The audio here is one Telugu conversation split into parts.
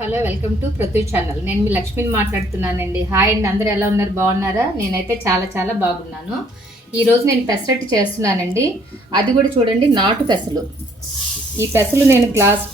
Hello welcome to Prithvi channel. నేను మీ లక్ష్మిని మాట్లాడుతున్నానండి. హాయ్ అండి అందరూ ఎలా ఉన్నారు? బాగున్నారా? నేనైతే చాలా చాలా బాగున్నాను. ఈరోజు నేను పెసరట్టు చేస్తున్నానండి. అది కూడా చూడండి నాటు పెసలు. ఈ పెసలు నేను గ్లాస్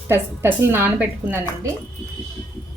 పెసలు నానబెట్టుకున్నానండి.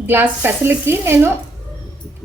గ్లాస్ పెసలకి నేను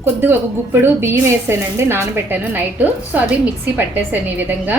కొద్దిగా ఒక గుప్పెడు బియ్యం వేసానండి నానబెట్టాను నైట్. సో అది మిక్సీ పట్టేసాను ఈ విధంగా.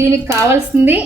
దీనికి కావాల్సింది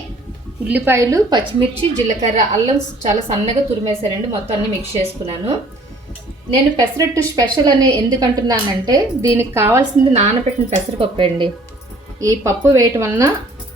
ఉల్లిపాయలు పచ్చిమిర్చి జీలకర్ర అల్లం చాలా సన్నగా తురిమేశారండి మొత్తం అన్ని మిక్స్ చేసుకున్నాను. నేను పెసరట్టు స్పెషల్ అని ఎందుకంటున్నానంటే దీనికి కావాల్సింది నానబెట్టిన పెసరపప్పు అండి. ఈ పప్పు వేయటం వలన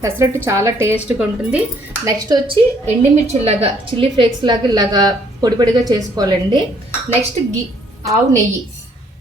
పెసరట్టు చాలా టేస్ట్గా ఉంటుంది. నెక్స్ట్ వచ్చి ఎండిమిర్చి లాగా చిల్లీ ఫ్లేక్స్ లాగా ఇలాగా పొడి పొడిగా చేసుకోవాలండి. నెక్స్ట్ గి ఆవు నెయ్యి.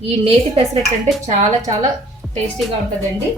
ఈ నేతి పెసరట్టు అంటే చాలా చాలా టేస్టీగా ఉంటుందండి.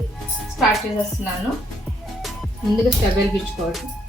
స్టార్ట్ చేసేస్తున్నాను. ముందుగా స్టవ్ వెలిగించుకోవాలి.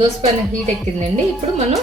దోశ పైన హీట్ ఎక్కిందండి. ఇప్పుడు మనం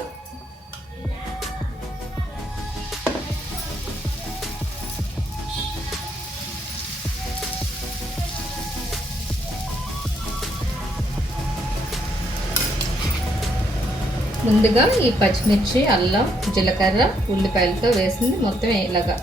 ముందుగా ఈ పచ్చిమిర్చి అల్లం జీలకర్ర ఉల్లిపాయలతో వేసింది. మొత్తం ఇలాగా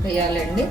వేయాలండి.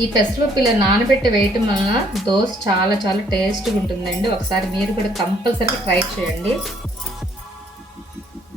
ఈ పెసరపప్పు ఇలా నానబెట్టి వేయటం వలన దోశ చాలా చాలా టేస్ట్గా ఉంటుందండి. ఒకసారి మీరు కూడా కంపల్సరీ ట్రై చేయండి.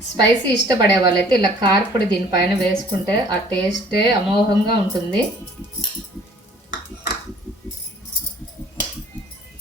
స్పైసీ ఇష్టపడే వాళ్ళైతే ఇలా కారపొడి దీనిపైన వేసుకుంటే ఆ టేస్టే అమోఘంగా ఉంటుంది.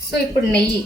సో ఇప్పుడు నెయ్యి.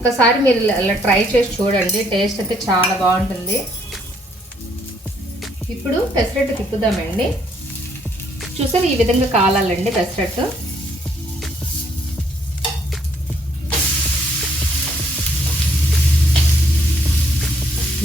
ఒకసారి మీరు ఇలా ట్రై చేసి చూడండి. టేస్ట్ అయితే చాలా బాగుంటుంది. ఇప్పుడు పెసరట్టు తిప్పుదామండి. చూసారు ఈ విధంగా కాలాలండి పెసరట్టు?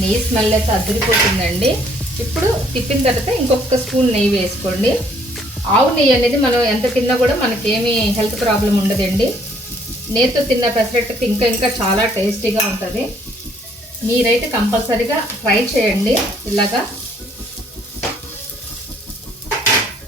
నెయ్యి స్మెల్ అయితే అదిరిపోతుందండి. ఇప్పుడు తిప్పిన తర్వాత ఇంకొక స్పూన్ నెయ్యి వేసుకోండి. ఆవు నెయ్యి అనేది మనం ఎంత తిన్నా కూడా మనకేమీ హెల్త్ ప్రాబ్లం ఉండదండి. నేతో తిన్న పెసరట్టుకి ఇంకా ఇంకా చాలా టేస్టీగా ఉంటుంది. మీరైతే కంపల్సరీగా ట్రై చేయండి ఇలాగా.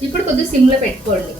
ఇప్పుడు కొద్దిగా సిమ్లో పెట్టుకోండి.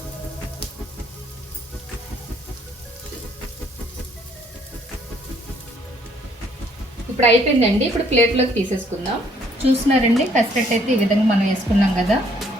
ఇప్పుడు అయిపోయిందండి. ఇప్పుడు ప్లేట్లోకి తీసేసుకుందాం. చూస్తున్నారండి పెసరట్ అయితే ఈ విధంగా మనం వేసుకున్నాం కదా.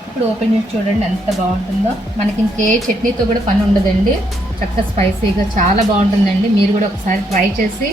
ఇప్పుడు ఓపెన్ చేసి చూడండి ఎంత బాగుంటుందో. మనకి ఇంకే చట్నీతో కూడా పని ఉండదండి. చక్కగా స్పైసీగా చాలా బాగుంటుందండి. మీరు కూడా ఒకసారి ట్రై చేసి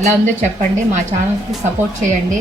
ఎలా ఉందో చెప్పండి. మా ఛానల్కి సపోర్ట్ చేయండి.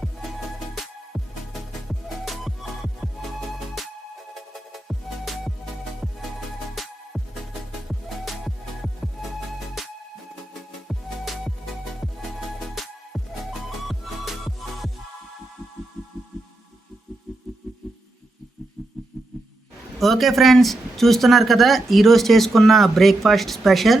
ఓకే ఫ్రెండ్స్ చూస్తున్నారు కదా ఈరోజు చేసుకున్న బ్రేక్ఫాస్ట్ స్పెషల్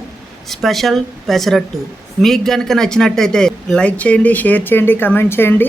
స్పెషల్ పెసరట్టు. మీకు కనుక నచ్చినట్టయితే లైక్ చేయండి షేర్ చేయండి కమెంట్ చేయండి.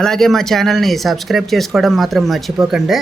అలాగే మా ఛానల్ని సబ్స్క్రైబ్ చేసుకోవడం మాత్రం మర్చిపోకండి.